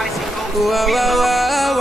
Whoa, whoa, whoa.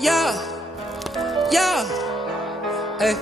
Yeah, yeah, hey.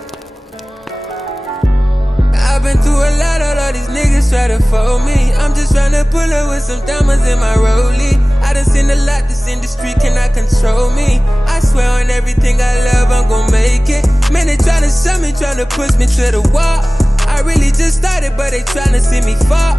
I've been through a lot, all of these niggas try to fold me. I'm just tryna pull up with some diamonds in my rollie. I done seen a lot, this industry cannot control me. I swear on everything I love, I'm gon' make it. Man, they tryna shut me, tryna push me to the wall. I really just started, but they tryna see me fall.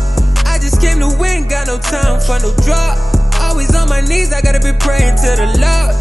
Just came to win, got no time for no drop. Always on my knees, I gotta be praying to the Lord.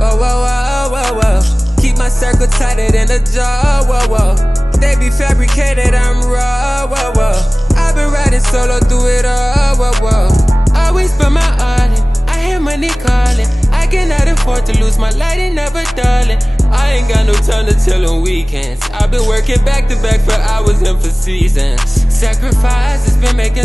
Whoa, whoa, whoa, whoa, whoa. Keep my circle tighter than a jaw, whoa, whoa. They be fabricated, I'm raw, whoa, whoa. I've been riding solo through it all, whoa, whoa. Always put my all in. I hear money calling. I cannot afford to lose my light and never darling. I ain't got no time to weekends. I've been working back to back for hours and for seasons. Sacrifices, been making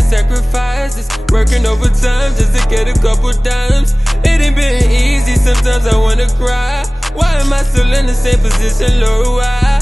sacrifices. Working overtime just to get a couple dimes. It ain't been easy, sometimes I wanna cry. Why am I still in the same position, Lord? Why?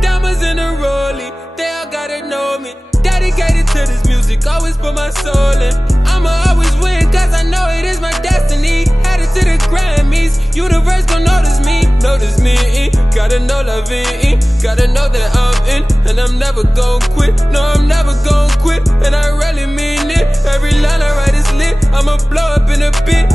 Diamonds in a rollie, they all gotta know me. Dedicated to this music, always put my soul in. I'ma always win, cause I know it is my destiny. Headed to the Grammys, universe gon' notice me. Notice me, gotta know love in, gotta know that I'm in. And I'm never gon' quit, no, I'm never gon' quit. And I really mean it, every line I write is lit. I'ma blow up in a bit.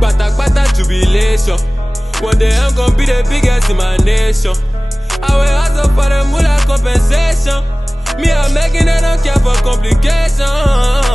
Bata bata jubilation. One day I'm gon' be the biggest in my nation. I will hustle for the moolah compensation. Me, I'm making it, don't care for complications.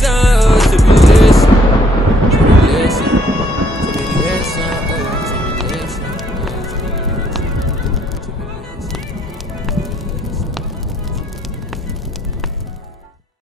sun.